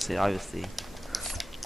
say obviously.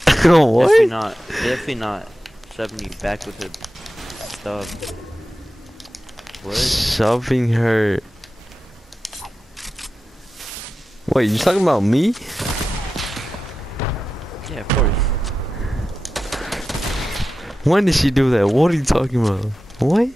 what? Definitely not. Definitely not shoving you back with her stuff. What? Shoving her. Wait, you talking about me? Yeah, of course. When did she do that? What are you talking about? What?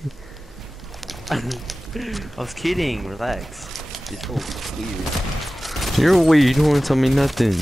I was kidding. Relax. This whole weird. You're weird. You don't want to tell me nothing.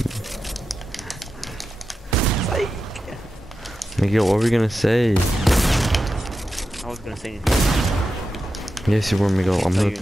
Miguel, what were we gonna say? I was gonna say anything. Yes, you were, Miguel. I'm you.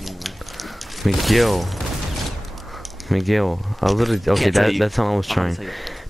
Miguel. Miguel. I literally. Okay, that, that's how I was trying.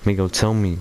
Miguel, tell me.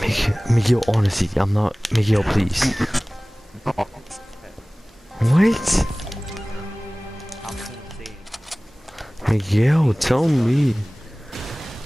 Miguel, Miguel, honestly, I'm not. Miguel, please. What? I'm gonna say Miguel, tell me.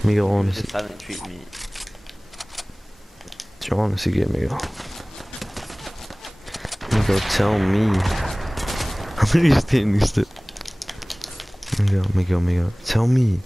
Miguel, honestly. silent treatment. Honestly get Miguel. Miguel, tell me. I'm literally standing still. Miguel, Miguel, Miguel, tell me.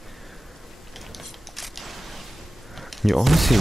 You're honestly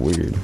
weird.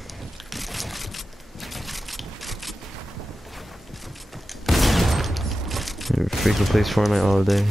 You freaking plays Fortnite all day.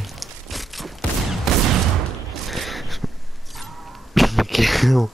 Miguel.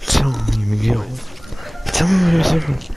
Tell me, Miguel. Tell me what you're shoving.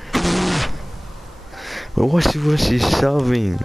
But what was she shoving?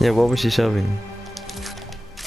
Yeah, what was she shoving?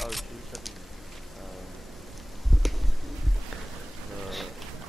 Oh, she was shoving,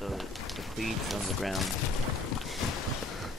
um, the, the, the cleats on the ground.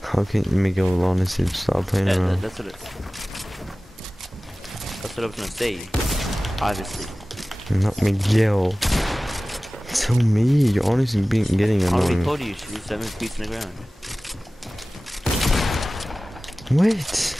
How can Miguel honestly stop playing That, that, around? that's what it, that's what I was gonna say. Obviously. Not Miguel. Tell me, you're honestly being getting I already told you she was seven feet on the ground. What?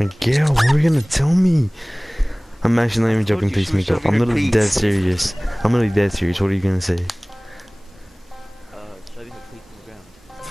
Miguel, what are you gonna tell me? I'm actually not even joking, please, she was Miguel. shoving I'm literally dead serious. I'm literally dead serious. What are you gonna say? Uh, shoving her cleats on the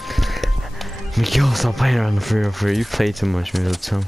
ground. Miguel, stop playing around the free for You play too much, Miguel. Tell.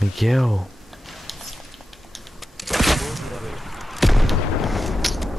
Miguel.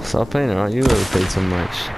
Stop playing around. You really play too much.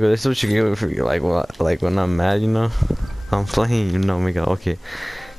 This is what you get for like what, like when I'm mad, you know. I'm playing, you know, Miguel. Okay,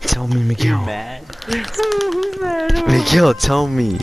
tell me, Miguel. mad? Who's mad? Miguel, tell me.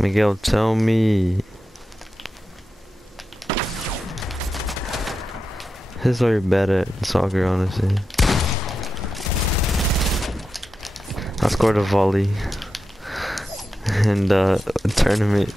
Miguel, tell me. This is why you're bad at soccer, honestly. I scored a volley. And uh, a tournament.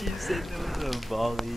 you said there was a volley.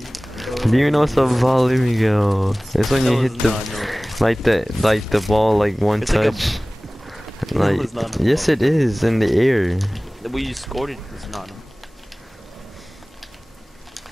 Do you know what's a volley, Miguel? It's when you hit the not, no. like the like the ball like one It's like a- touch. Like a yes, it is in the air. The way you scored it is not.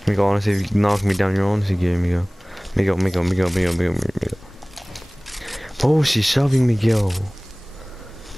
Miguel, honestly, if you knock me down, you're honestly Miguel. Miguel, Miguel, Miguel, Miguel, Miguel, Miguel, Miguel. Oh, she's shoving Miguel.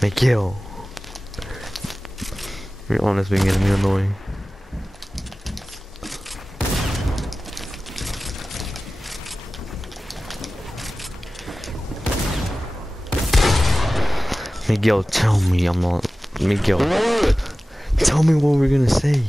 Miguel. You're honestly getting me annoying. Miguel, tell me I'm not. Miguel, tell me what we're gonna say.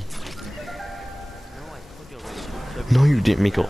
No, you didn't, Miguel.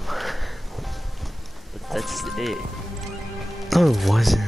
But that's it. No, it wasn't.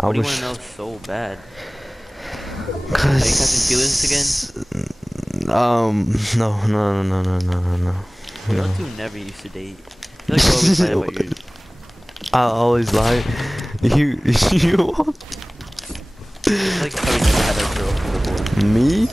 How do you want to know so bad? Cause Are you having feelings again? Um, no, no, no, no, no, no, no, You're no. You never used to date. You're like always lie about you. I always lie. You, you. like how you had a girl before. Me?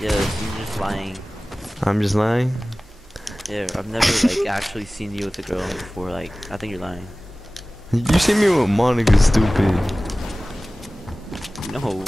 Yes, you're just lying. I'm just lying. Yeah, I've never like actually seen you with a girl before. Like, I think you're lying. You you see me with Monica, stupid. No.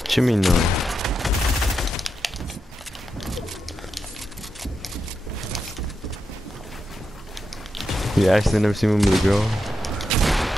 What you mean no? You actually never seen me with a girl?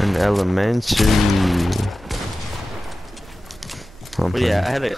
In elementary. I'm But yeah, I playing. had a.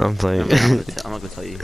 I'm I'm, playing. I'm, gonna t- I'm not gonna tell you.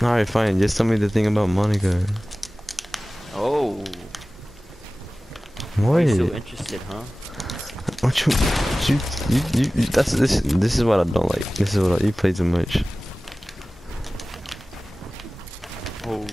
Alright, fine. Just tell me the thing about Monica. Oh. What? You're so interested, huh? What you, you, you, you, you, that's this. This is what I don't like. This is what I, you play too much. Oh.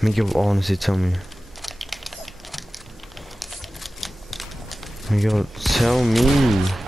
Miguel, honestly, tell me. Miguel, tell me.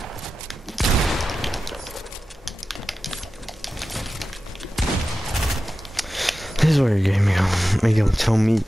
This is where you're getting me on. Miguel, tell me.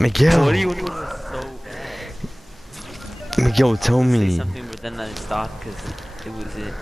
Miguel, What do you want to so bad? Miguel, tell Say me. something, but then I stopped because it was it,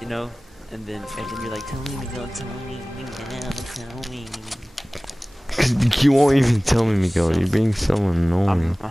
you know. And then and then you're like, tell me, Miguel, tell me, Miguel, tell me. You won't even tell me, Miguel. You're being so annoying.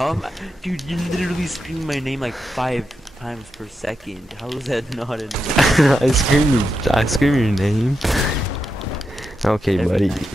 Um, dude, you literally scream my name like five times per second. How is that not annoying? I scream your, I scream your name. Okay, Every buddy. night.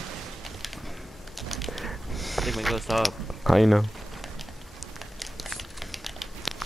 Like, Miguel, stop. How you know?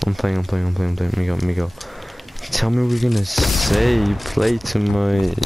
I'm playing, I'm playing, I'm playing, I'm playing. Me go, me go. Tell me what we're gonna say. You play too much.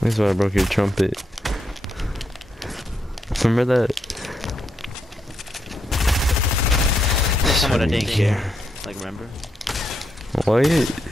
This is why I broke your trumpet. Remember that? Come on, I didn't care. Like, remember? What?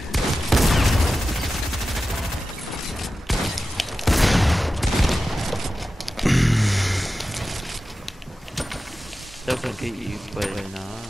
Doesn't get you, but nah.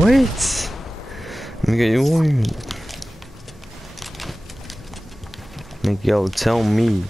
Wait! Miguel, you won't even... Miguel, tell me.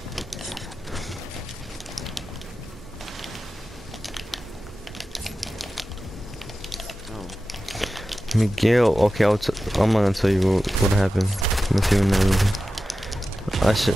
Miguel, okay, I'll t I'm not gonna tell you what, what happened. Let's see what. I should.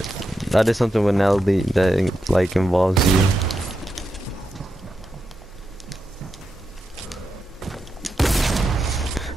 That is something with Natalie that like involves you.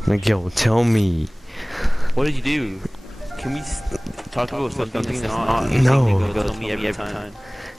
Miguel, tell me. What did you do? Can we s- talk about something that's not? No. Miguel, tell me every time.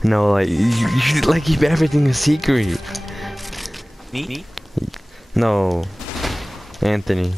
No, like you, you like keep everything a secret. Me? Me? No, Anthony.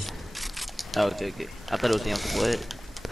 Oh, okay, okay. I thought it was Anthony. What?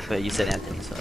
But you said Anthony, so.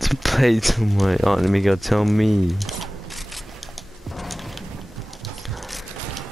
To play too much. Oh, let me go. tell me.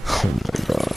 Oh my god.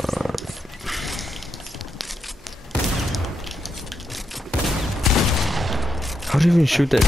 How did you even shoot that?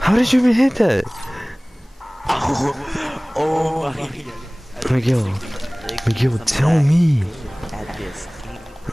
How did you even hit that? Oh my god. Miguel, Miguel, tell me.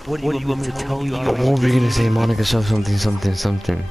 What do you want me to tell you? What were you gonna say, Monica? Show something, something, something.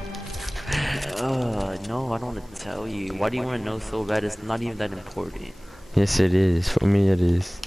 Uh, no, I don't want to tell you. Why do you want to know so bad? It's not even that important. Yes, it is. For me, it is.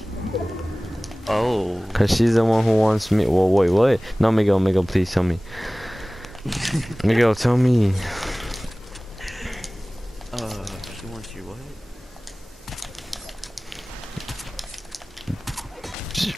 Oh. Cause she's the one who wants me. Well, wait, what? No, Miguel, Miguel, please tell me. Miguel, tell me. Uh, she wants your what?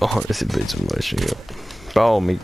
Oh, this is a bit too much, Miguel. Oh, me.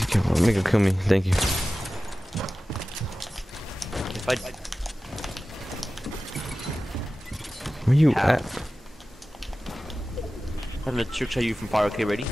Miguel, Miguel, kill me. Thank you. If I Where you How? at? I'm gonna trick shot you from far. Okay, ready?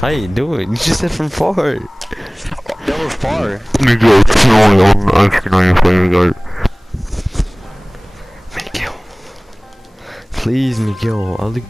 How you doing? You just said from far. That was far. Miguel, I'm asking on your phone, Miguel. Miguel. Please, Miguel. I'll look.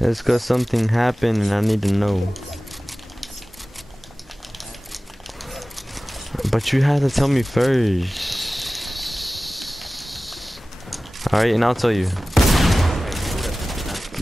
It's cause something happened and I need to know. But you had to tell me first. Alright, and I'll tell you.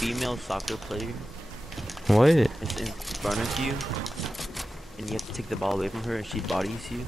A female soccer player What? is in front of you, and you have to take the ball away from her, and she bodies you.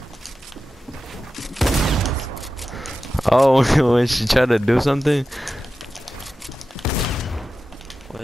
Oh, when she tried to do something? What?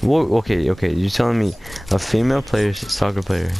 What? Okay, okay. You're telling me a female player, soccer player,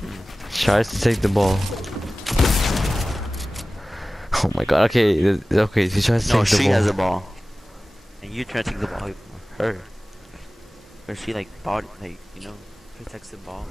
hmm. tries to take the ball. Oh my god. Okay, okay. She tries to No, take the ball. No, she has a ball. And you try to take the ball away from her. Or she like body like, you know, protects the ball.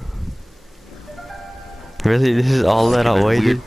Really? This is all that I Like, waited,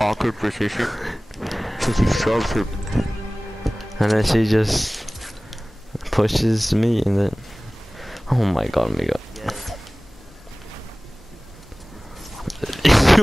Awkward position. So she shoves her and then she just pushes me, and then. Oh my god, oh my god. Yes.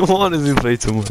Why does he play too much?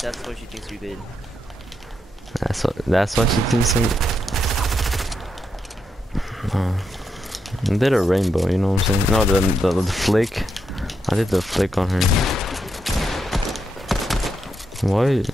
That's what she thinks you did. That's what. That's what she thinks I'm. Uh, I did a rainbow, you know what I'm saying? No, the, the the flick. I did the flick on her. What?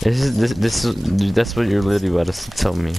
This is this this is that's what you're literally about to tell me.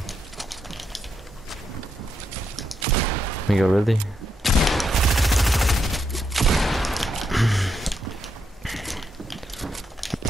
Nigga, really?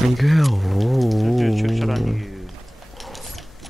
Miguel. Dude, shut- shut on you.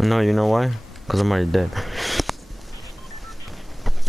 No, you know why? Cause I'm already dead.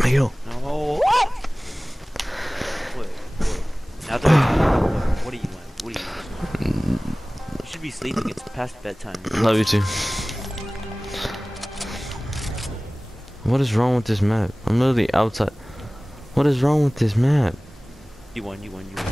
Miguel. No. What? What? Now what, what do you want? What do you want? You should be sleeping. It's past bedtime. Love you too. What is wrong with this map? I'm literally outside. What is wrong with this map? You won. You won. You won.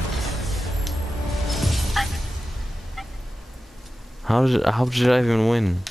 How did how did I even win?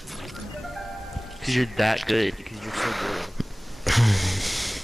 Because you're that good. Because you're so good.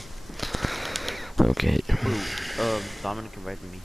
Okay. Ooh, um, Dominic invited me.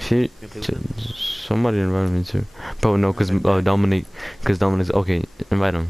She, You wanna play with him? somebody invited me too. Bro, no, cause uh. Dominic, cause Dominic's okay. Invite him.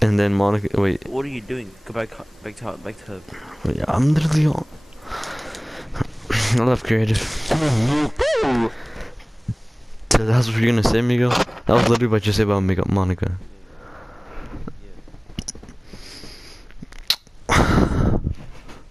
And then Monica. Wait, What are you doing? Go back, back to, back to. wait I'm literally on. I love creative. So that's what you're gonna say, Miguel? That was literally what you said about Miguel, Monica.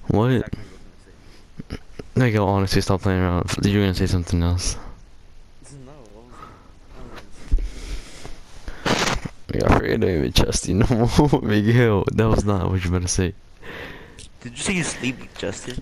What? Exactly what Miguel, honestly, stop playing around. You're gonna say something else. saying. No, what was? Yeah, I forget to even trust you no more. Miguel, that was not what you were about to say. Did you say you sleep with Justin?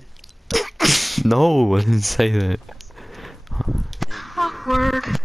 No, I didn't say that. Awkward.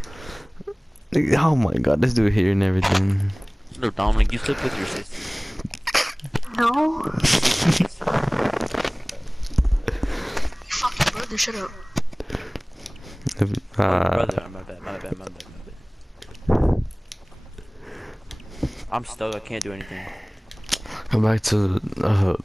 Oh my god, this dude here and everything. No, Dominic, you sleep with your sister. No. You fucking brother, shut up. Oh, Uh, brother, my bad, my bad, my bad, my bad. I'm stuck. I can't do anything. go back to uh,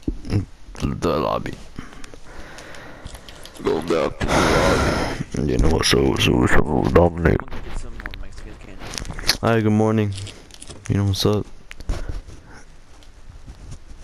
the lobby. Go back to the lobby. You know what? So, so, so, Dominic. I'm gonna get some more Mexican candy. Hi, good morning. You know what's up?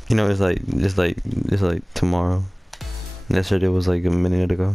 You know, it's like, it's like, it's like tomorrow. Yesterday was like a minute ago.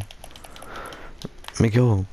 Miguel,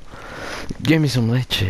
give me some leche.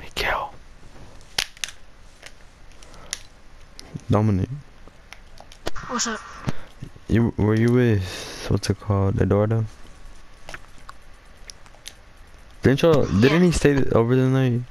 Miguel. Dominic, What's up? you were you with what's it called, Eduardo? Didn't y'all? Didn't he stay over the night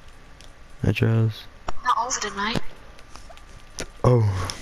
at your house? Not over the night. Oh.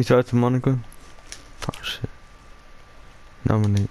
You talked to Monica? Oh shit. Dominic.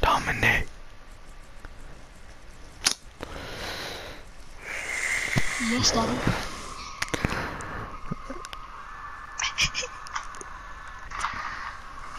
Dominic. Yes, daddy.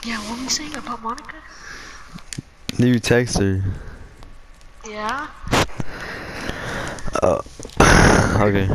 yeah, what were you saying about Monica? Did you text her? Yeah. Okay.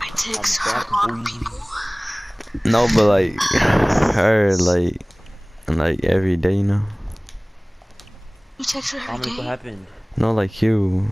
I text I'm a lot of people. No, but like her, like, like every day, you know. You text her every Dominic, what happened? Not like you.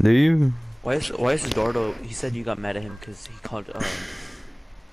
Do you? Why is why is Eduardo? He said you got mad at him because he called um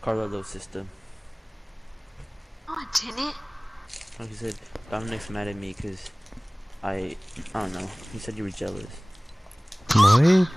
Karla little sister. No, I didn't. Like he said, Dominic's mad at me because I, I don't know. He said you were jealous. What?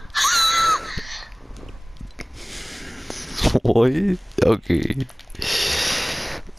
what? Okay.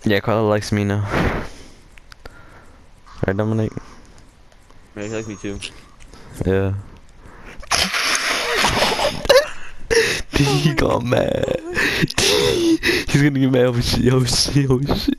Yeah, Karla likes me now. Right, Dominic? Yeah, he likes me too. Yeah. he got mad. He's gonna get mad. Oh shit, oh shit, oh shit.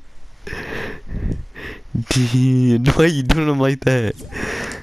Dude, why you doing him like that?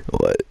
What?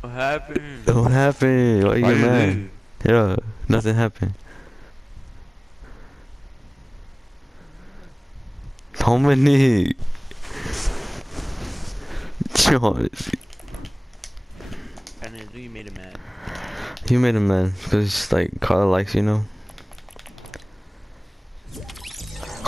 What happened? What happened? Why you Why get you mad? leave? Yeah, nothing happened. Dominic. John, Brandon, you made him mad. you made him mad because like Karla likes you know.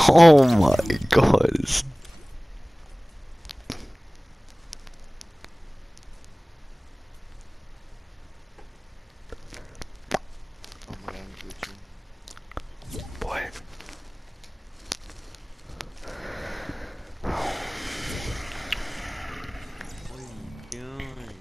Oh my god. Oh my god, I'm Gucci. Boy. What are you doing?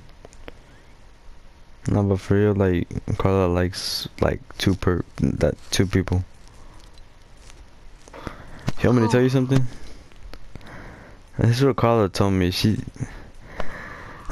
No, but for real, like Karla likes like two per that two people. You want me to tell you oh. something? This is what Karla told me. She.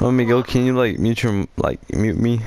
Oh, Miguel, can you like mute your like mute me?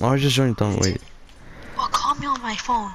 Oh, I was just joining. Don't wait. Well, call me on my phone.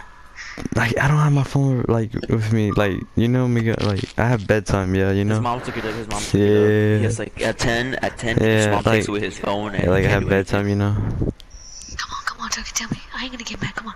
Like I don't have my phone like with me. Like you know, Miguel. Like I have bedtime. Yeah, you know. His mom took it up. His mom took it up. Yeah. Yes, like at ten, at ten, Yeah. his Yeah, mom takes it with his phone and Yeah, like I have do anything. bedtime. You know. Come on, come on, Chucky, tell me. I ain't gonna get mad. Come on.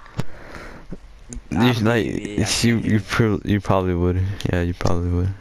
You like maybe, I you you pro- you probably would. Yeah, you probably would.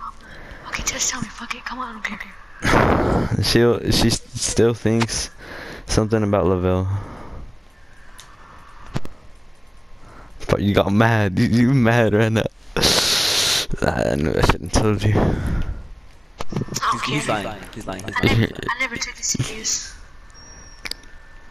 Okay, just tell me. Fuck it. Come on, I don't care. She she still thinks something about Lavelle. But you got mad. You, you mad right now. I knew I shouldn't told you. I He's, don't he's lying. He's lying. He's I lying. never, I never took it serious.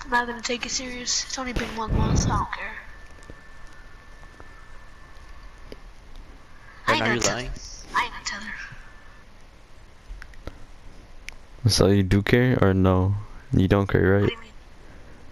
I'm not gonna take it serious. It's only been one month. I don't care. I ain't you're lying. I ain't gonna tell her. So you do care or no? You don't care, What right? do you mean?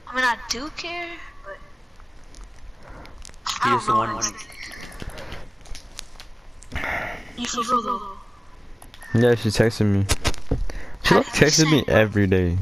I mean, I do care, but He the one. You feel feel though? Yeah, she texted me. She like texted me every day.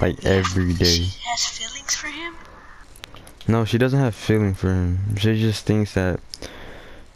Like every day. She has feelings for him. No, she doesn't have feeling for him. She just thinks that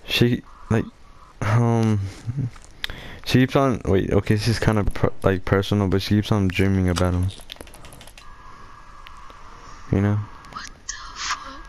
she like um she keeps on wait okay this is kind of per, like personal but she keeps on dreaming about him. You know? What the fuck?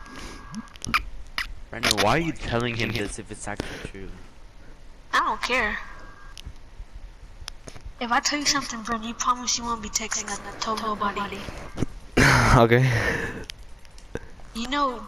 Brandon, why are you telling him this if it's actually true? I don't care. If I tell you something, Brent, you promise you won't be texting and not tell nobody. okay. You know,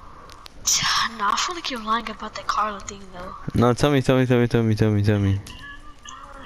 no, I feel like you're lying about the Karla thing though. No, tell me, tell me, tell me, tell me, tell me, tell me.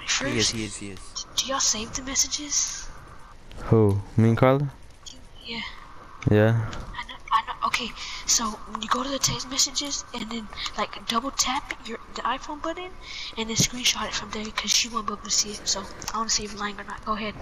First, He is, he is, he is. do y'all save the messages? Who? Me and Karla? Yeah. Yeah. I know, I know. Uh, okay, so you go to the text messages and then like double tap your the iPhone button and then screenshot it from there because she won't be able to see it. So I want to see if you're lying or not. Go ahead.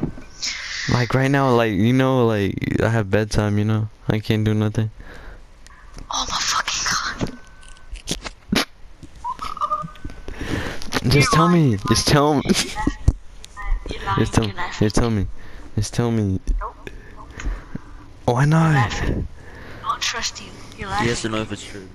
Like right now, like you know, like I have bedtime. You know, I can't do nothing. Oh my fucking god. Just tell me. Just tell me. Just tell. You're. Just tell me. Just tell me. Why not? Laughing. I don't trust you. You're He laughing. has to know if it's true.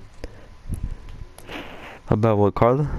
About what, Karla?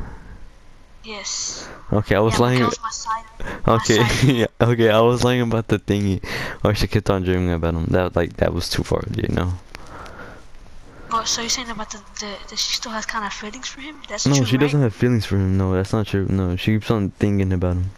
Yes. Okay, I was yeah, lying. Miguel's my side. my Okay, yeah, okay, I was lying about the thingy, or she kept on dreaming about him. That like that was too far, you know. Oh, so you're saying about the, the that she still has kind of feelings for him? That's No, true, she right? doesn't have feelings for him. No, that's not true. No, she keeps on thinking about him.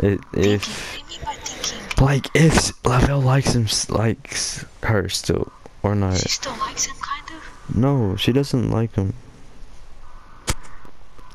It, Thinking. if What do you mean by thinking? like if Lavelle likes him, likes her still or not. She still likes him, kind of. No, she doesn't like him.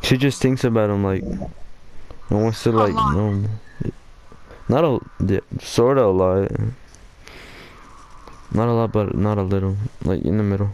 She just thinks about him like, and wants to like know. him. Not a, yeah, sort of a lot. Not a lot, but not a little. Like in the middle.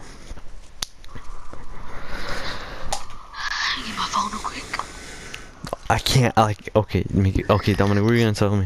I can't. Like, okay, make okay, Dominic, what are you gonna tell me?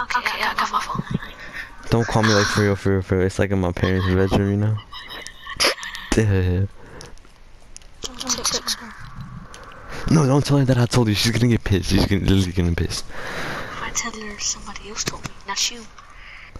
Okay, okay, I got my phone. Don't call me like for real, for real, for real. It's like in my parents' bedroom, you know. Yeah. Text her. No, don't tell her that I told you. She's gonna get pissed. She's gonna literally gonna piss. I tell her somebody else told me, not you.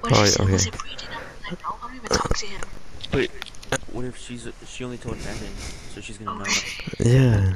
What Oh, if she said, okay. was it Brandon? I'm like, no, I don't even talk to him. Wait, what if she's she only told Brandon, so she's gonna know? Okay. Yeah.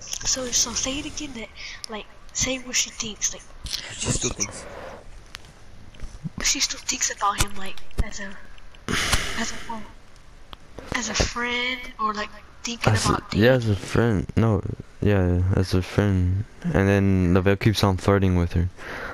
So, so say it again that, like, say what she thinks, like, She still thinks. She still thinks about him, like, as a, as a? As a friend, or like, thinking As a, about yeah, as a friend. No, yeah, as a friend. And then Lavelle keeps on flirting with her.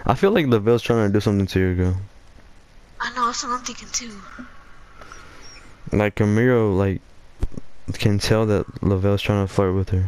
I feel like Lavelle's trying to do something to your girl. I know, that's what I'm thinking too. Like Camilo, like can tell that Lavelle's trying to flirt with her.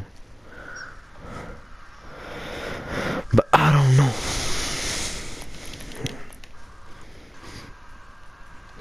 But I don't know.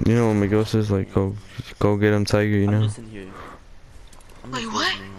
You know when Miguel says like go go get him Tiger, you I'm know? just in here. I'm Wait, what? listening.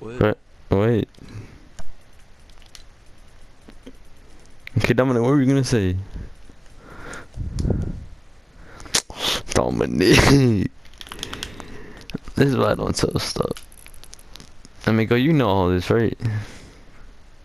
What? Wait. Okay, Dominic, what were you gonna say? Dominic. this is why I don't tell stuff. I mean, go, you know all this, right?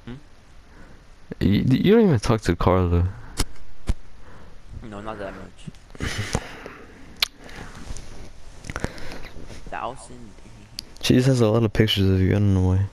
Hmm? You, you don't even talk to Karla. No, not that much. Thousand. She just has a lot of pictures of you, I don't know why.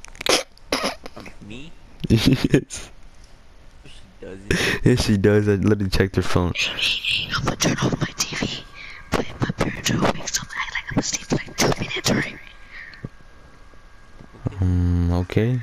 Um, me? yes. She doesn't. Yes, she does. I literally checked her phone. Hey, hey, hey, I'm gonna turn off my TV. But my parents are hoping so act like I'm asleep for like two minutes, right? Hmm, okay.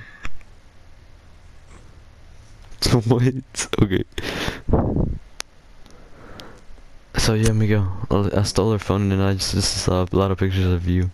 what? Okay. So yeah, Miguel, I I stole her phone and I just, just saw a lot of pictures of you.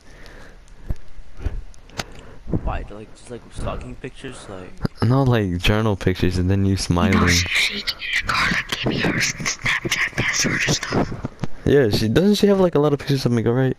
Why? Like just like stalking pictures, like. Not like journal pictures and then you No, smiling. she, she, Karla gave me her Snapchat password and stuff. Yeah, she doesn't she have like a lot of pictures of Miguel, right?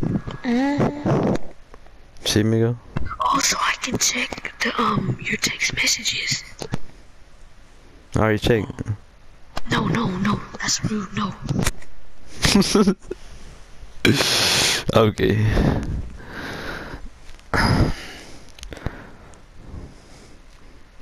Mm-hmm. See Miguel? Also, I can check the um your text messages. Alright, check. No, no, no, that's rude. No. okay.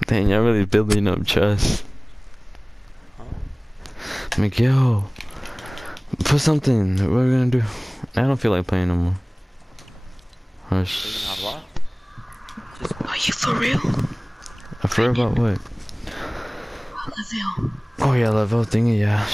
Dang, you're really building up trust. Huh? Miguel, put something. What are we gonna do? I don't feel like playing no more. So you Hush. not what? Are you for real? I forgot about what? Lavelle, Oh yeah, level thingy, yeah.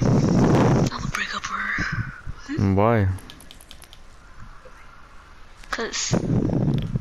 I'm gonna break up with her. Why? Cause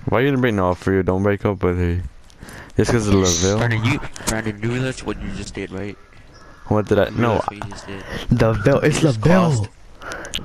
Why you gonna break no for you? Don't break up with her. Just cause of Lavelle? Brandon, you, Brandon, you realize what you just did, right? What did I? You No, realize what you just did. Lavelle. It's You just Lavelle.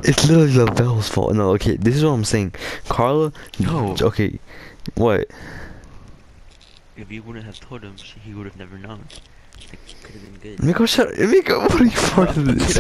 It's literally Lavelle's fault. No, okay, this is what I'm saying. Karla. No. Okay. What? If you wouldn't have told him, he would have never known. Like, could have been good. Miko, shut up. Miko, what are you part of this?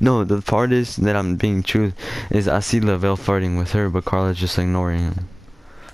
No, the part is that I'm being true is I see Lavelle flirting with her, but Karla's just ignoring him.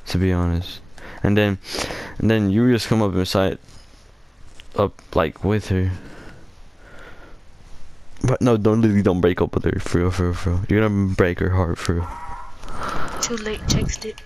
To be honest, and then, and then you just come up inside, up like with her. But no, don't literally don't break up with her for real, for real, for real. You're gonna break her heart for real. too late. Text it.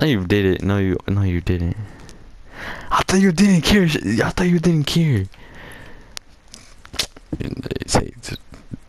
No, you did it. No, you, no, you didn't. I thought you didn't care. I thought you didn't care.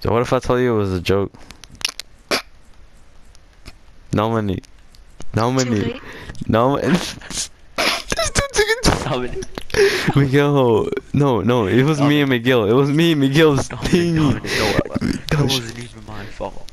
So what if I told you it was a joke? No money. No money. No money. Miguel. No, no. It was me and Miguel. It was me and Miguel's thing. Dominic, no, uh, that wasn't even my fault.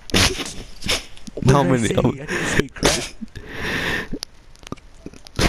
What did I Dominic, say? oh. I didn't say crap.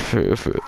For, for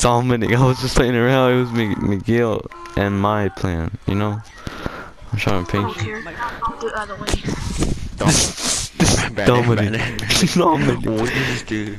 Dominic, I was just playing around. It was Mi- Miguel and my plan. You know. I'm trying to paint you. I'll do it either way. Dominic. Brandon, Dominic. What did just do?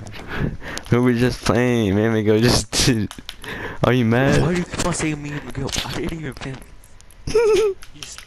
We were just playing, man. Miguel just. Are you mad? Why do you keep on saying me and Miguel? I didn't even plan. You just-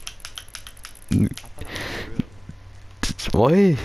What? They were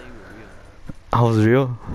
real. I was real.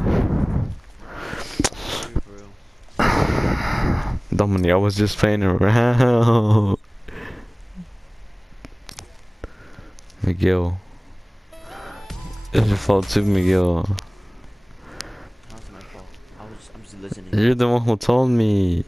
They were for real. Dominic, I was just playing around. Miguel. It's your fault too, Miguel. How's my fault? I was. I'm just listening. You're the one who told me.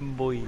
Boy.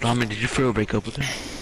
Ramen, did you for real break up with her?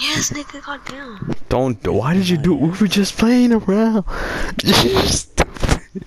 Yes, nigga, goddamn. Don't. Why did you do? We were just playing around. Stupid.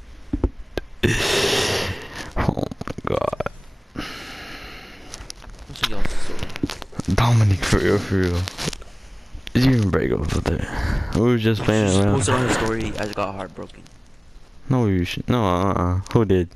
Oh my god. What's y'all's story? Dominic, for real, for real. Did you even break up with her? We were just playing Just around. What's on the story? I just got heartbroken. No, you should. No, uh, uh. Who did?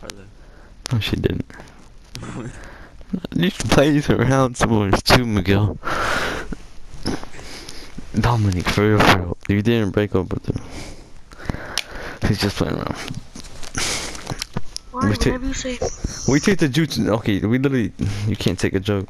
Karla. No, she didn't. You should play around somewhere too, Miguel. Dominic, for real, for real. You didn't break up with him. He's just playing around. Why, We say. We take the juice. Okay, we literally. You can't take a joke.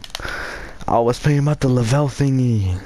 I was playing about the Lavelle thingy.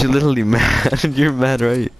You're literally mad. You're mad, right?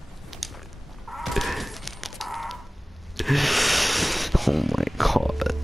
Oh my god.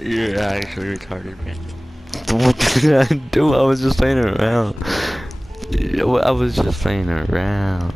You're actually retarded, man. What did I do? I was just playing around. I was just playing around.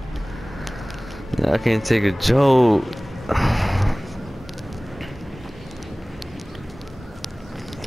I can't take a joke.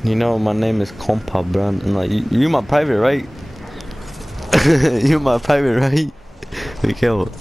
You know my name is Compa, bro. And like you, you my private, right? you my private, right? Mikael.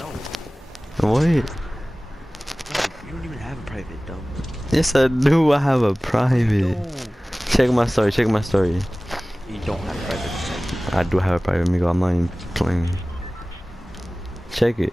No. What? no. You don't even have a private, dumb. Yes, I do. I have a private. Check my story. Check my story. You don't have a private. I do have a private amigo. I'm not even playing. Check it.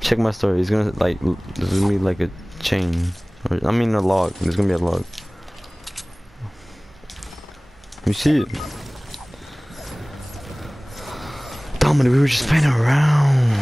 Check my story. It's gonna like there's gonna be like a chain. Or, I mean a log. There's gonna be a log. You see it? Dominic, we were just playing around.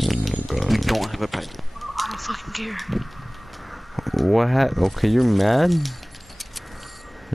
Oh my You god. don't have a private. I don't fucking care. What ha- Okay, you're mad?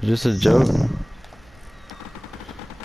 Just a joke.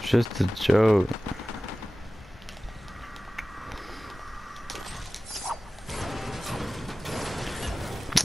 Just a joke.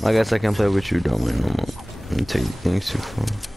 I guess I can play with you, Dominic, no more. And take things too far.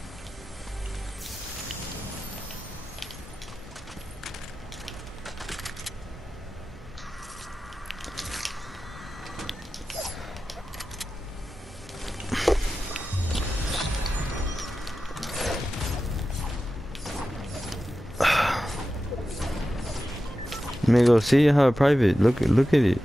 Amigo, see how have a private. Look look at it.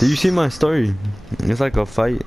Did you see my story? It's like a fight.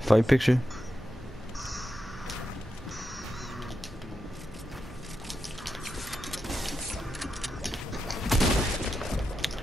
Fight picture.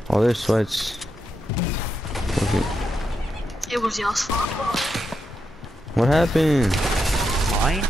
Oh, there's sweats. Okay. It was y'all's fault. What happened? Mine?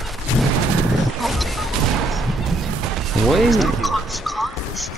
Wait. Cons, cons.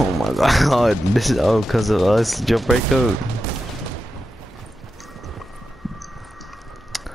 Oh my god. This oh, is all because of us. Your breakup.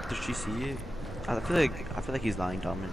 Did she see it? I feel like I feel like he's lying, Dominic.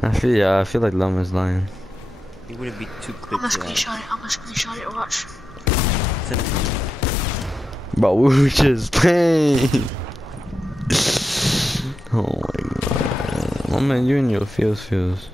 I feel yeah. I feel like Lama's lying. He wouldn't be too quick. I'm quick gonna to that. screenshot it. I'm gonna screenshot it. Watch. Send it to me. Bro, we were just playing. oh my god. Oh man, you and your feels feels.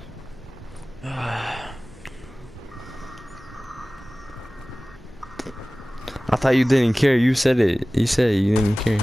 Thought you didn't care. You said it. You said you didn't care.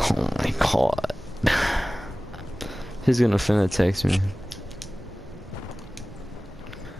Oh my god. He's gonna finna text me.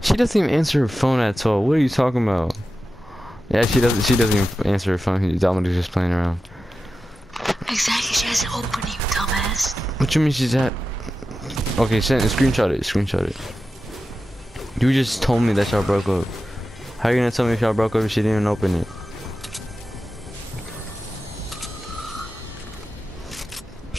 She doesn't even answer her phone at all. What are you talking about? Yeah, she doesn't. She doesn't even answer her phone. Dominic's just playing around. Exactly. She hasn't opened you dumbass. What you mean she's at? Okay, send screenshot it. Screenshot it. You just told me that y'all broke up. How you gonna tell me if y'all broke up if she didn't even open it?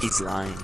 He's lying.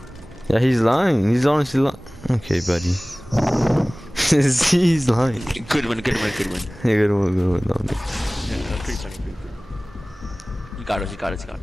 Yeah, he's lying. He's honestly lying. Okay, buddy. he's lying. Good one, good one, good one. Yeah, good one, good one. Dominic. Yeah, pretty funny, pretty good. You got us, you got us, you got us.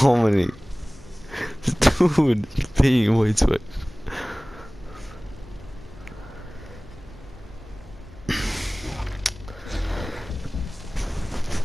Dominic. Dude, being way too much.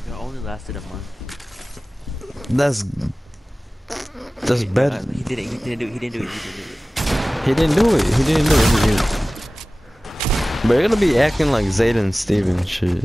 It only lasted a That's that's Uh, better. He didn't. He didn't do. He didn't do it. He didn't do it. He didn't do it. He didn't do it. He didn't. But you're gonna be acting like Zayden and Steven shit.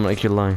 Dominic, you're lying.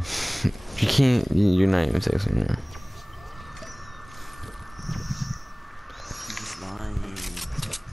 You can't. you- You're not even texting me. He's lying.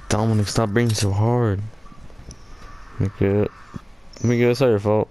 Dominic, stop being so hard. Miguel, Miguel, it's not your fault.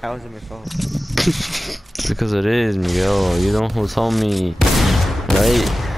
How is it my fault? Because it is, Miguel. You don't who told me, right?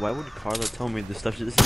Why would Karla tell me this stuff? This is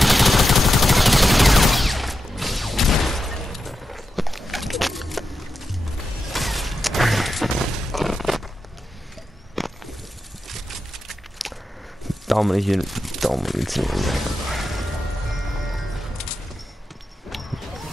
Dominic, you Dominic,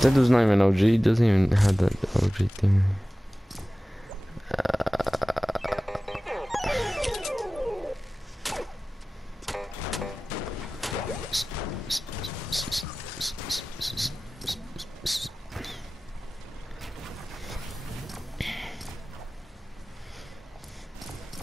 That dude's not even OG. He doesn't even have that OG thing.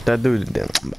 That dude,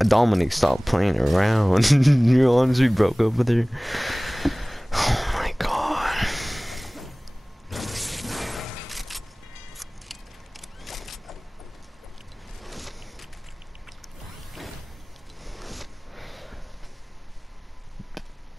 Dominic, stopped playing around. you honestly broke up with her. Oh my god.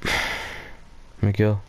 Miguel.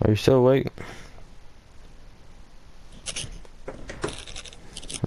Are you still awake?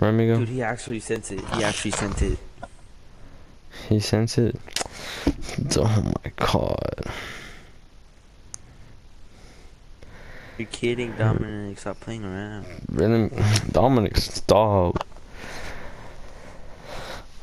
Miguel? Dude, he actually sent it. He actually sent it. He sent it. Oh my god. You're kidding, Dominic. Stop playing around. Really, Dominic, stop.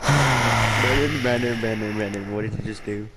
Brandon, Brandon, Brandon, Brandon. What did you just do?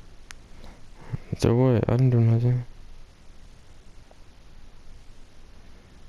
So what? I didn't do nothing.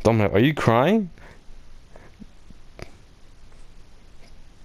Dominic, are you crying?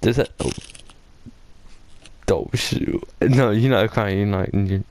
Does that? Oh, oh shoot! No, you're not crying. You're not. You're,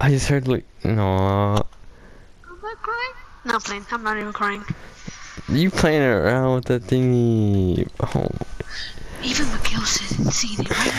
I just heard like no. I'm not crying. Not playing. I'm not even crying. You playing around with that thingy? Oh, Even Miguel said seeing it right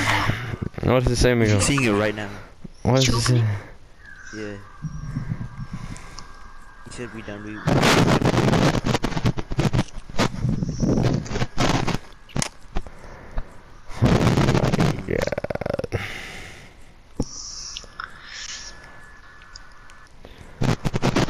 now. what does it say, Miguel? I'm seeing it right now. What does it say? Yeah. He said we done. We. Yeah.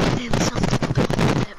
And then something about that.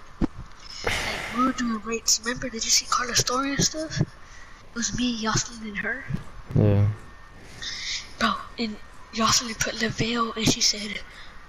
Like, we were doing rates. Remember, did you see Karla's story and stuff? It was me, Yoselin, and her. Yeah. Bro, and Yoselin put LaVale, and she said,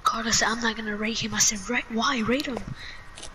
Carla said, I'm not gonna rate him. I said, right, why? Rate him.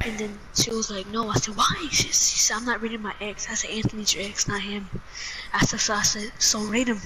And then she was like, no. I said, why? She, she said, I'm not rating my ex. I said, Anthony's your ex, not him. I said, so I said, so rate him.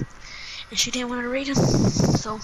And she didn't want to rate him. So,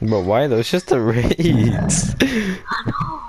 But why though? It's just the rates. I know.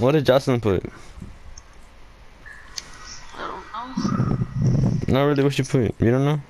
What did Jocelyn put? I don't know. Not really what she put. You don't know?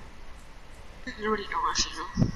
I really don't know.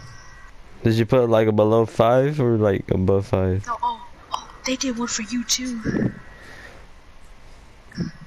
Did you put like a below five or like above five? No, oh, oh, they did one for you too.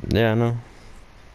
Yeah, I know.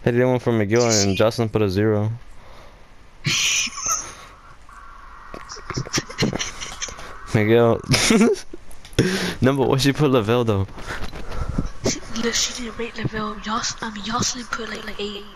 Hey, did one for Miguel and Jocelyn put a zero. Miguel. no, but what she put Lavelle though? Look, she didn't rate Lavelle. Yos, I mean, Yoselin put like like eight.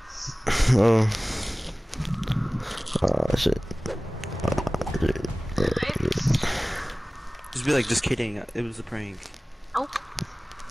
Oh. Oh shit. Just be like, just kidding. It was a prank. Nope,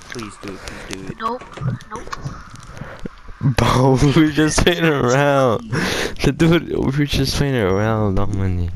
Please do it. Please do it. nope, nope. Bro, we were just playing around. The dude, we were just playing around, Dominic.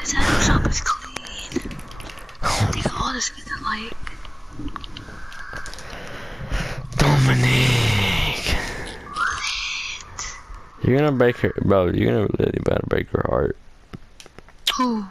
This house shop is clean. These all this is like. Dominic. You're gonna break her, bro. You're gonna really bad break her heart. Who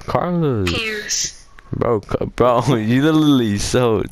Carlos, cares? bro, bro, you literally so.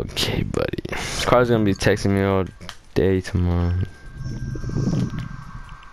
Okay, buddy. Karla's gonna be texting me all day tomorrow.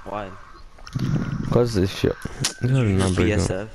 Why? Cause if you, you got a number. go- BSF.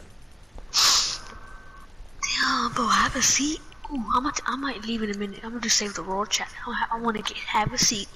Damn, bro, have a seat. Ooh, I might, I might leave in a minute. I'm gonna just save the world chat. I, I want to get have a seat.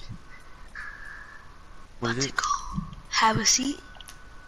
What About is to it? go. Have a seat.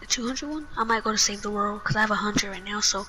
The 200 one. I might go to save the world because I have a hundred right now. So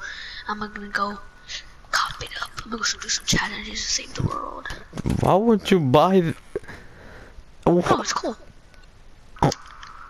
I'm gonna go cop it up. I'm gonna go do some challenges to save the world. Why would you buy? th- Oh, it's cool.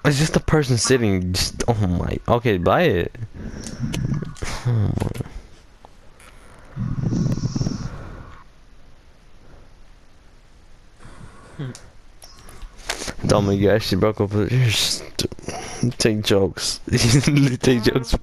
It's just a person sitting. Just, oh my. Okay, buy it. Oh my. Dominic, you actually broke up with your take jokes. Take jokes.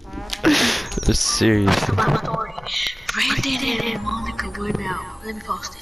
Seriously. Brandon and Monica went out. Let me post it.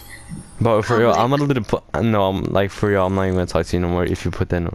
But for real, I'm gonna let it put. No, I'm like for real. I'm not even gonna talk to you no more if you put that. No.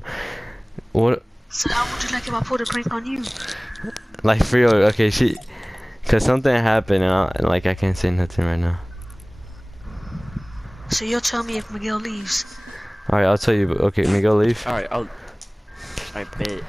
What? So how would you like if I pulled a prank on you? Like for real? Okay, she. Cause something happened and, I, like I can't say nothing right now. So you'll tell me if Miguel leaves. All right, I'll tell you. but- Okay, Miguel, leave. Alright, I'll. I bet.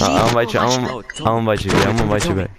I'll, I'll invite you. Oh, I'm, my gonna- shit. I'll invite you. Yeah, I'm gonna invite you back.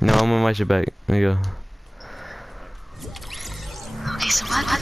No, I'm gonna invite you back. Miguel. Okay, so what? what?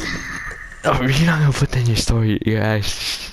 Oh, you're not gonna put that in your story. Your ass.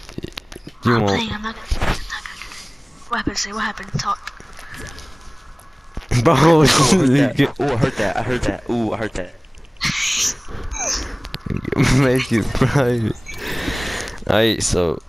You I'm won't. playing. I'm not gonna. I'm not gonna. What happened? Say what happened. Talk. Bro, Ooh, I heard that. I heard that. I heard that. Ooh, I heard that. make it private. Alright, so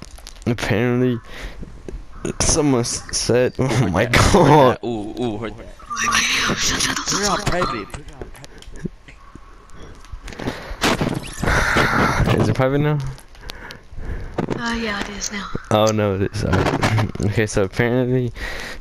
apparently someone said, "Oh my god." Heard that. Ooh, ooh, heard that. Put it on private. Put it on private. Is it private now? Uh, yeah, it is now. Oh no, it is. Alright. okay, so apparently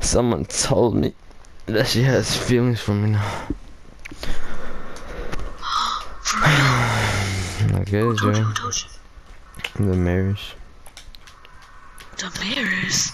someone told me that she has feelings for me now. For real. I guess, Who yeah. The marriage. Damaris.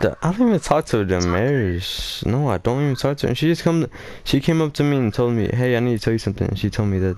The, I don't even talk to the marriage. No, I don't even talk to her. She just come. She came up to me and told me, "Hey, I need to tell you something." And she told me that.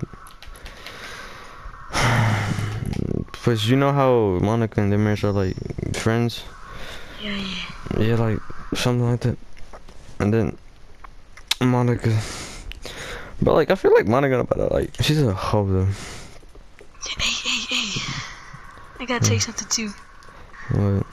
Cause you know how Monica and the Damaris are like friends. Yeah, yeah. Yeah, like something like that. And then Monica. But like, I feel like Monica about to like. She's a hoe though. I gotta tell you something too. What?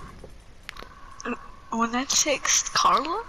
When I text Karla,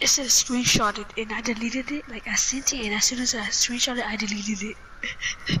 it says screenshotted and I deleted it. Like I sent it and as soon as I screenshot it, I deleted it.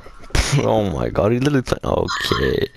Oh my god, he literally. Play- okay.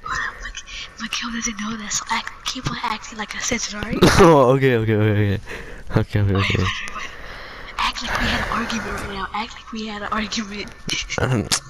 Like, doesn't know that, so I keep on acting like I sent it, alright? oh, okay, okay, okay, okay. Okay, okay, okay. Act like we had an argument right now. Act like we had an argument.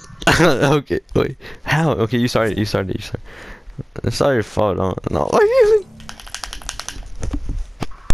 okay, wait. How? Okay, you started. You started. You started. It's not your fault. No, no.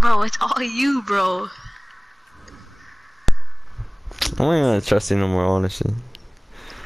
Bro, it's all you, bro. I'm not gonna trust you no more. Honestly,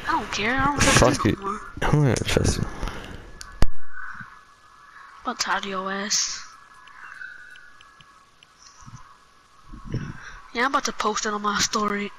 I don't care. I don't trust Fuck you no more. I'm not gonna trust you. I'm tired of your ass. Yeah, I'm about to post it on my story.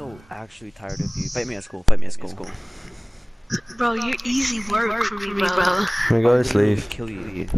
So actually tired of you. Fight me at school. Fight me at school. Bro, you're easy work for me, bro. me go to sleep. Kill you. You're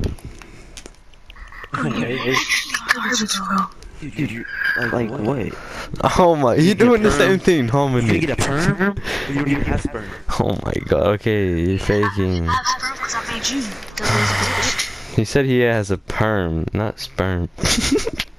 actually garbage, bro. Dude, dude, you like, what? Oh my, you You get doing the same thing, You gonna get a perm? you don't even have sperm. Oh my god, okay, you're faking. I have sperm because I made you. The lazy bitch. He said he has a perm, not sperm.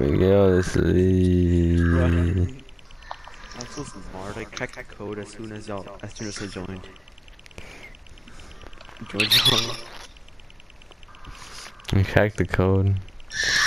me go to sleep. I'm so smart. I cracked the code as soon as y'all, as soon as I joined. Joined. We cracked the code.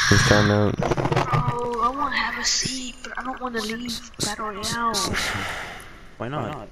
Just found out. Bro, I want to have a seat, but I don't want to leave Battle Royale. Why not?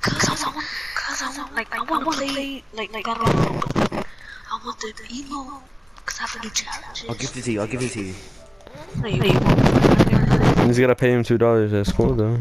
Cause I want, cause I want, like, I want to play, like, like, Battle Royale. I want the emo, cause I have to do challenges. I'll give it to you. I'll give it to you. No, you won't. You just gotta pay him two dollars at school though.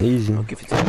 Easy. I'll give it to you.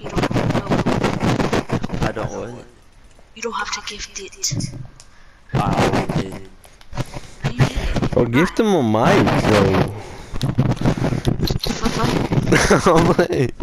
You don't know. I don't what? You don't have to gift it. I did. No, you didn't. Oh, gift him a mic though. For fun. I'm like,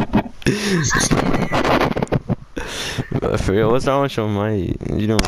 I said it. I forget what's wrong with your mic. You don't.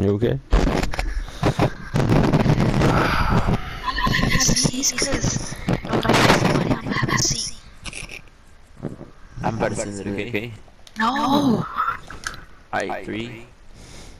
You okay? It's because nobody has money. I'm gonna have a seat. I'm about to send it, okay? No. Alright, three.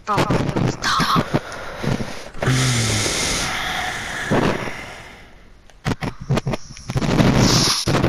Bro, stop.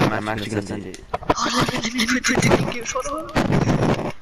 I'm, I'm actually gonna send it. Hold on, let me put the gift. Hold on.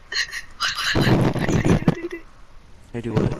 I do what?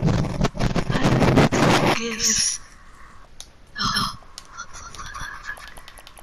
Gifts. Oh.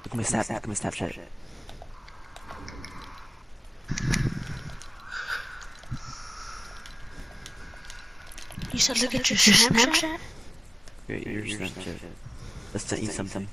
Look at my snap. Look at my Snapchat. You said look at your Snapchat? Wait, your Snapchat. Let's send you something.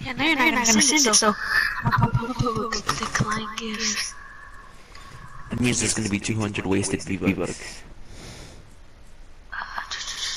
Yeah, now you're not, gonna, send, it, so I'm decline gifts. That means there's gonna be 200 wasted V-Bucks.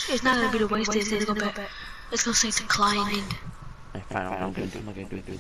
It's not gonna be the wasted, it's gonna go back. It's gonna say declining. Alright, fine, I'm not gonna do it. I'm not gonna do it.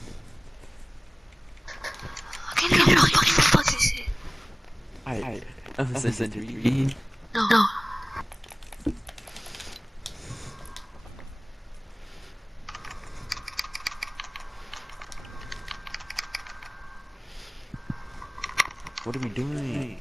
Okay, no, no, what the fuck is it? Alright, I'm gonna send it to you. No. No. What are we doing?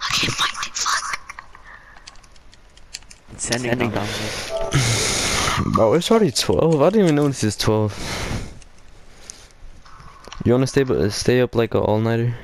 I can't find it, fuck. It's sending, down. Bro, it's already 12. I didn't even notice it's 12. You wanna stay but stay up like a all nighter?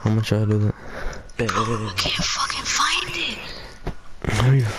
How much I do that? I can't fucking find it.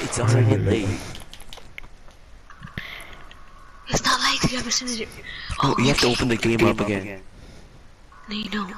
It's already late. It's not like you ever seen it. Oh, oh, you have to open the game up again. No, you don't.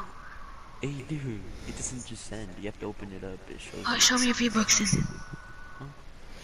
Hey, dude, it doesn't just send. You have to open it up. It shows. Alright, show me your V-Bucks then.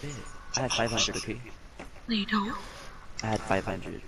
Yeah. I had 500, okay? No, you don't. I had 500.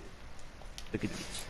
Look at this.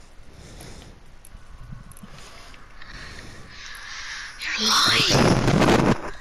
You're lying.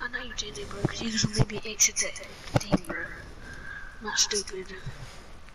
I know you did it, bro, because you just made me exit that thing, bro. I'm not stupid.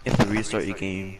You have to restart your game.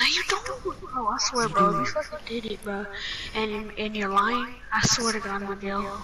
No, you don't. Bro, I swear, bro. You fucking did it, bro. And and you're lying. I swear to God, Miguel.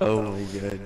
Oh, oh my god.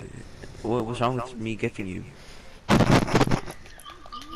What, what's wrong with me gifting you?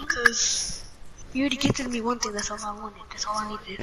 Because you already gifted me one thing. That's all I wanted. That's all I needed.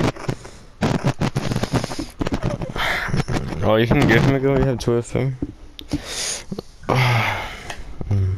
Oh, you can give him a go. You have two FM. See hmm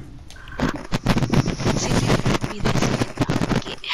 if you can give me this. I'll take it.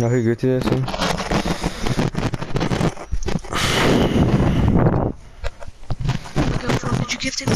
Ja, hur går det sen? Miguel, bro, did you gift it?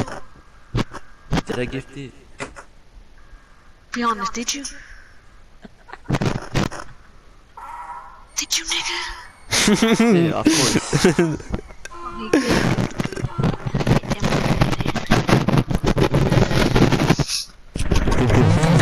Did I gift it? Be honest, did you? Did you, nigga? yeah, of course. Oh, Okay, good.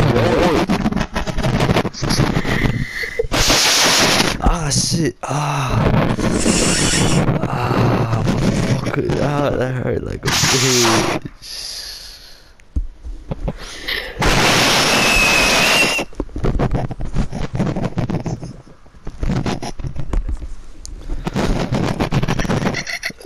It. Ah. Ah, fuck. Ah, that hurt like a bitch.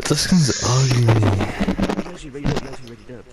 This gun's ugly. You actually ready up. You actually ready up.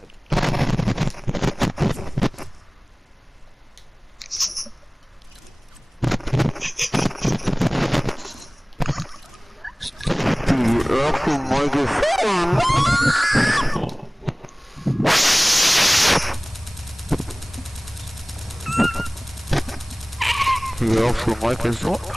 Yeah, for Microsoft.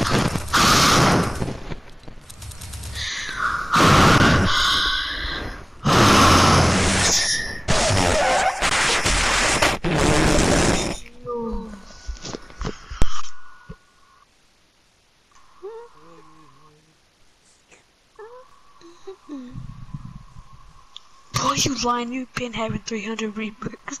You lying. You've been having 300 V-Bucks.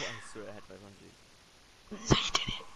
Well, I swear I had 500. No, you didn't.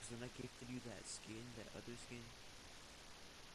Cause when I gifted you that skin, that other skin,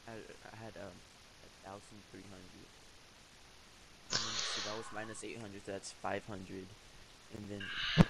I, I had um a thousand three hundred. So that was minus eight hundred. So that's five hundred. And then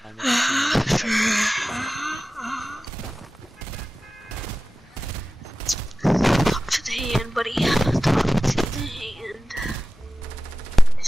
minus 200, Talk to the hand, buddy. Talk to the hand.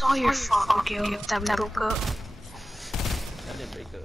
It's all your fault, Miguel, that we broke up. I didn't break up.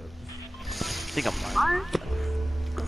I think I'm lying.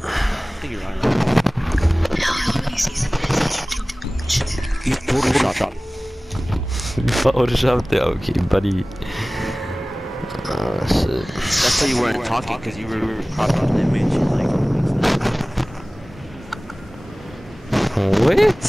I think you're lying. Hell, let me see some message, you dumb bitch. You photoshopped. Photoshop the okay, buddy. Oh shit. That's why you weren't talking, because you were cropped on the image. Like, What?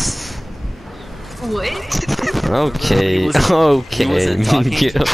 What? Okay, He okay. he wasn't talking. Get up.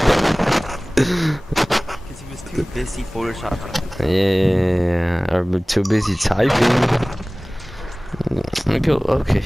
because he was too busy photoshopping. Yeah, or be too busy typing. Okay, okay.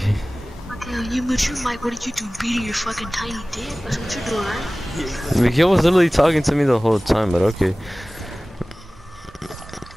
Okay, you moved your mic, what did you do? Beating your fucking tiny dick? That's what you're doing, right? Mikhail was literally talking to me the whole time, but okay.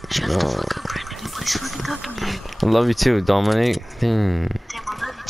Shut the fuck up, Brandon. Nobody's fucking talking to you. I love you too, Dominic. Hmm. Damn, I love you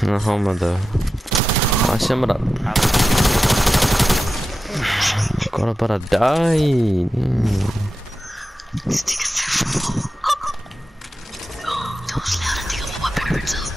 too. No homo though. Ah, shit, up. Was loud. I parents up.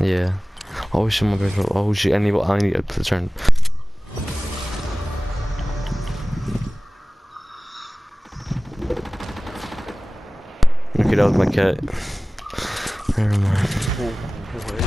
Yeah. Oh shit, my bad. Oh shit, I need, I need to turn. Okay, that was my cat. Never mind.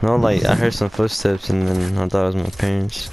No, like, I heard some footsteps and then I thought it was my parents.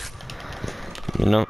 You know?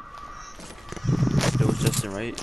It was Justin, right?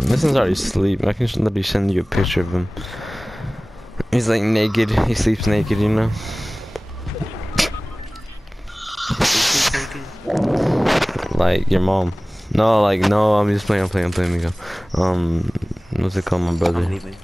This one's already asleep. I can literally send you a picture of him. He's like naked. He sleeps naked, you know? Like your mom. No, like no. I'm just playing. I'm playing. I'm playing. Um, what's it called, my brother? Leaving.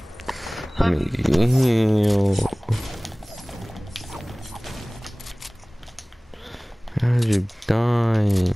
How did you die?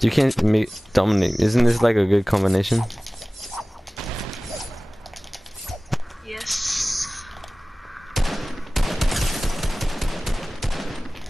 You can't make Dominic. Isn't this like a good combination? Yes.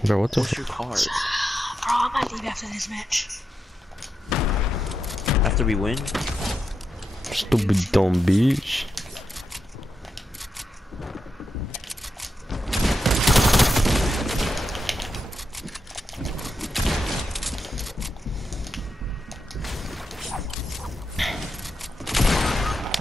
Bro, what the? What's your card? Bro, I might leave after this match. After we win? stupid dumb bitch.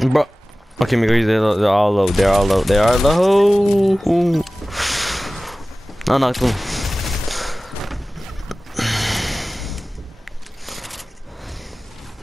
Bro, okay, Miguel, they're, they're all low. They're all low. They are low. Ooh. I knocked them.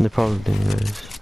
They're probably doing this.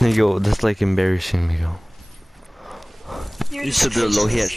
Miguel, that's like embarrassing, Miguel. You should do a low hit.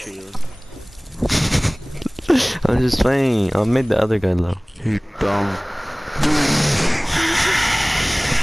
I'm just playing. I made the other guy low. You dumb.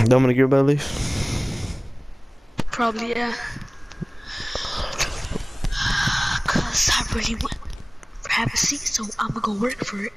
Dominic, you're about to leave? Probably, yeah. Cause I really want have a seat, so I'm gonna go work for it.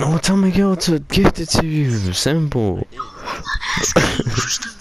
No, tell Miguel to gift it to you. Simple. I did. I'm not asking you, Tristan.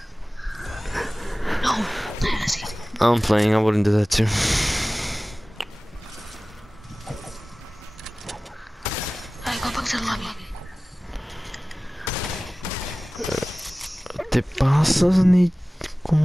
No, I'm not asking. I'm playing. I wouldn't do that too. Alright, go back to the lobby. Te pasas, Nico.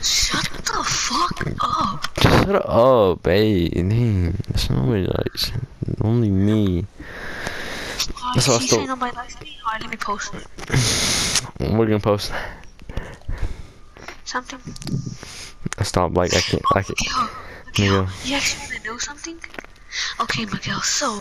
Shut the fuck up. Shut up, hey. Dang. It's nobody likes Only me. Alright, That's what I say nobody likes me? Alright, let me post it. We're gonna post. Something. Stop. Like I can't. I can't. Miguel, Miguel, Miguel. you actually wanna know something? Okay, Miguel, so,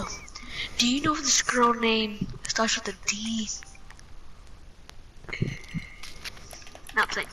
do you know this girl name starts with a D? Not playing.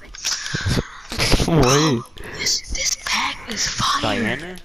Wait. This, this pack is fire. Diana?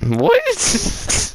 What?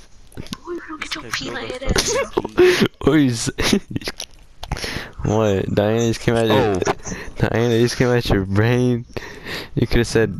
Boy, don't get your peanut that head starts ass. with a G. What? Diana just came out your. Diana just came out your brain. You could have said,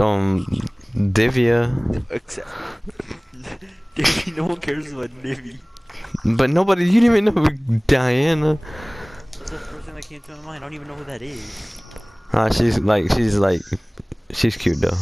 um, Divya. Except. no one cares about Nivy. But nobody. You didn't even know Diana. That's the first thing that came to my mind. I don't even know who that is. Ah, she's like. She's like. She's cute though.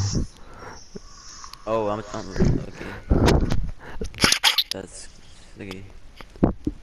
Oh, I'm, I'm okay. That's okay.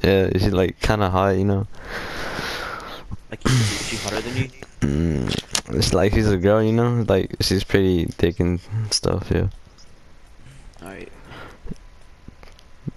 Yeah, she's like kind of hot, you know. Like, is she hotter than you? Mm, it's like she's a girl, you know. Like she's pretty thick and stuff. Yeah. All right.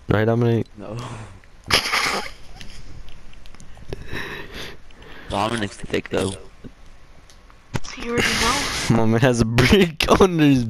Right, Dominic? No. Dominic's thick though. You already know. My man has a brick on his.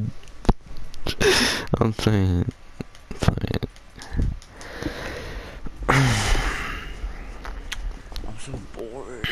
I'm playing. playing. I'm so bored.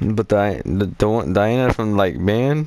But Di- the, the one Diana from like band,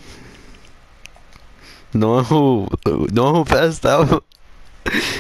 the one who the one who passed out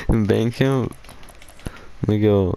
in band camp. Let me go.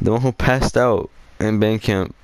The one who passed out in band camp.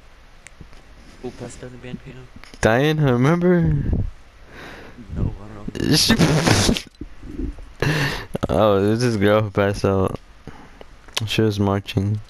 Who passed out in band piano? Diana, remember? No, I don't know. She- oh, this girl who passed out. She was marching.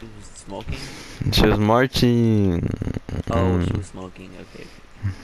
She was smoking. She was marching. Oh, she Mm. was smoking. Okay. okay.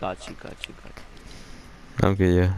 Got you. Got you. Got you. Okay, yeah.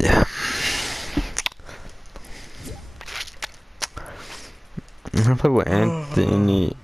Yeah. I'm gonna play with Anthony.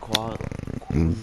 Qual. Mm.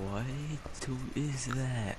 What? Who is that?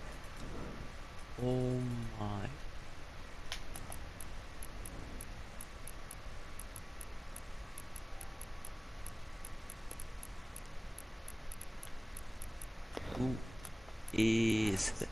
Oh my. Who is that?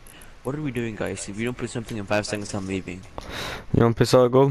What are we doing, guys? If you don't put something in five seconds, I'm leaving. You want piss out go?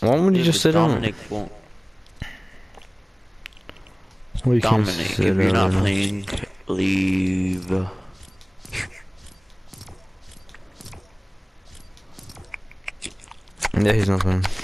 Why would you just sit on? Dominic won't. Well, you can't Dominic, if you're not on playing, leave. Yeah, he's not playing.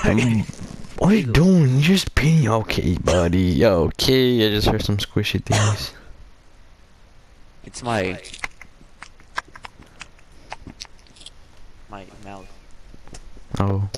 Mm. What are you doing? You're just peeing. Okay, buddy. Okay, I just heard some squishy things. It's my my mouth. Oh.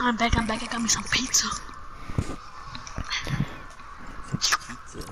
I'm back, I'm back, I got me some pizza. Pizza.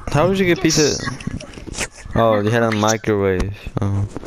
How would you get pizza? Oh, you had a microwave. Oh.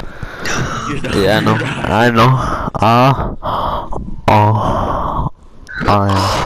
Yeah, I know. I know. Ah. Oh. Oh.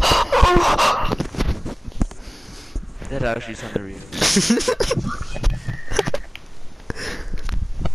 That actually sounded real.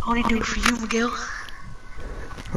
Only do it for you, Miguel.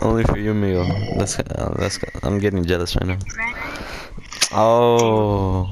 Only for you, Miguel. That's uh, that's. I'm getting jealous right now. Right? Oh.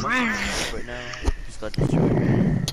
Right. Right now, just got destroyed.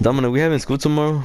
Dominic, we having school tomorrow?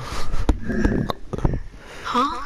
Huh?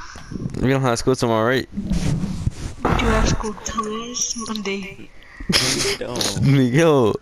We don't have school tomorrow, right? Do you have school twice Monday? we don't. Miguel.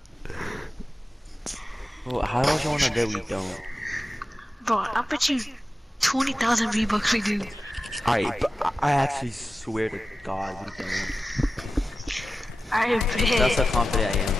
Well, how else you wanna bet we don't? Bro, I bet you 20,000 V-Bucks we do. Alright, but I- I actually swear to God we don't. I That's how confident I am.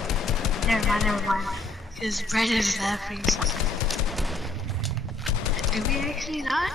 Never mind, never mind. Because Brandon's laughing. Do we actually not?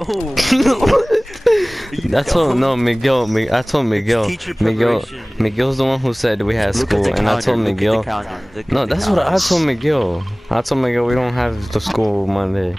Oh, That's what no Miguel. Mi- I told Miguel. teacher Miguel. preparation. Miguel's the one who said we had Look school, the and I told look Miguel. calendar, look at No, that's what I told Miguel. I told Miguel we don't have the school Monday,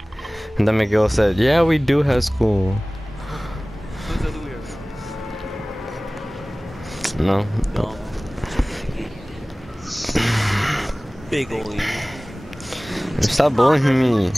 and then Miguel said, "Yeah, we do have school." No. Dumb. Big ol' you. Stop bullying me.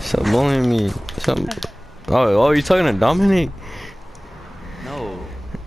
Stop bullying me. Stop. Oh, oh, you talking to Dominic? No.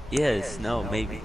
Yes, no, maybe.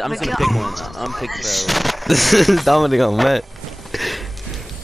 I'm just gonna pick one. I'm pick bro. This is Dominic on Met.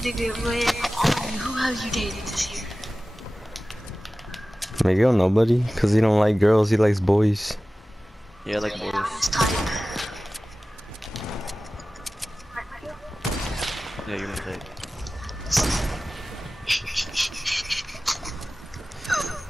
Nigga, man, who have you dated this year? Miguel, nobody, cause he don't like girls. He likes boys. Yeah, like boys. It's. Yeah, you're mistake.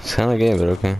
It's kind of gay, but okay.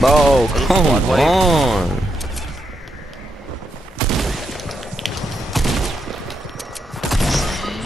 Bro, come Squad wipe. on.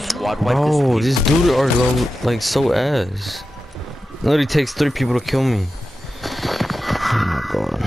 Squad wipe Bro, this this dude are low, like so ass. Literally takes three people to kill me. Oh my god.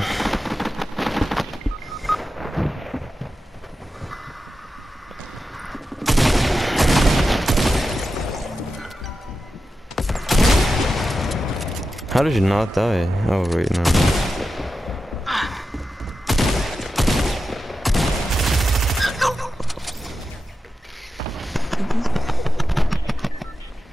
How did you not die? Oh wait, no.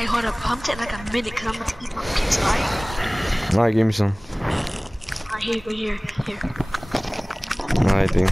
Hey, hold up. I'm taking like a minute because I'm about to eat my pizza, alright? Alright, give me some. Alright, here you go, here. Here. Alright, dude.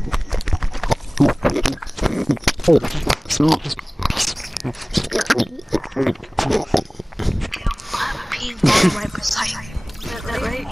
I have a pee right beside me. Is that, that right?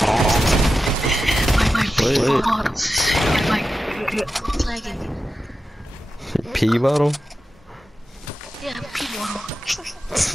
my, my pee Wait. bottle. My, my, flagging. Pee bottle? Yeah, pee bottle.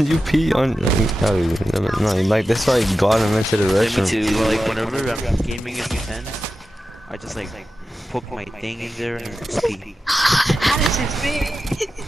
you pee on? No, no, no, like that's why God invented the restroom. Me too. Like whenever I'm gaming in pen, I just like poke my thing in there and pee. How does it fit?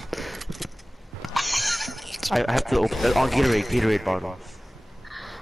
I, I have to open uh, on Gatorade, Gatorade bottle,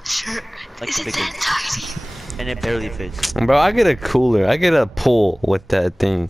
Sure. Like Is it big that tiny? and it barely fits. Bro, I get a cooler. I get a pull with that thing.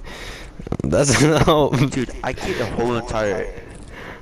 That's no. Dude, I get the whole entire.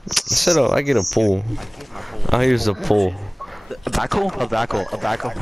Shut up. I get a pull. I get my whole. I use a pull. A backhoe? A backhoe? A backhoe?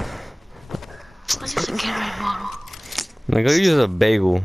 It's just a Gatorade bottle. Like I use a bagel.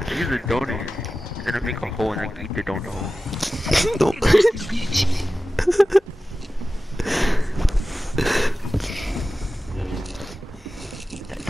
I use a donut. Then I make a hole and I eat the donut hole. Eat that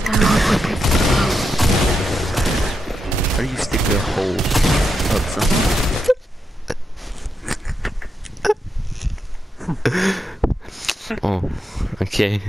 donut hole. I think my donut would be How do you stick the hole of something? Oh, okay.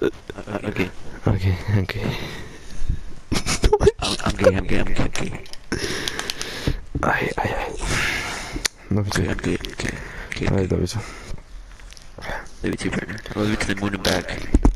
Uh, okay. Okay, okay. I'm, I'm gay, I'm gay, I'm gay, I'm gay. I, I, I. Love Okay, you I'm too. okay. Okay, I love you too. leave it to partner. I'll leave it to the moon and back.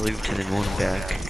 I'll leave it to the moon and back.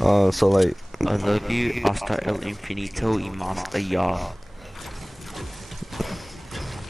Uh, so like, I love you hasta el infinito y más allá.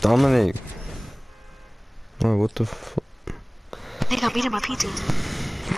Dominic. Oh, what the f- I think I'm eating my pizza.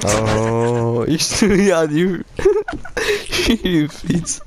Oh, you still, yeah, you. you pizza.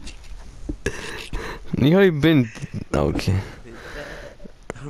You already been. Okay.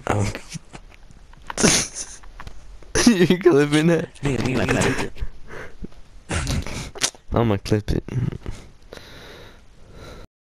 Oh. you clipping that? Nigga, me my. I'm gonna clip it.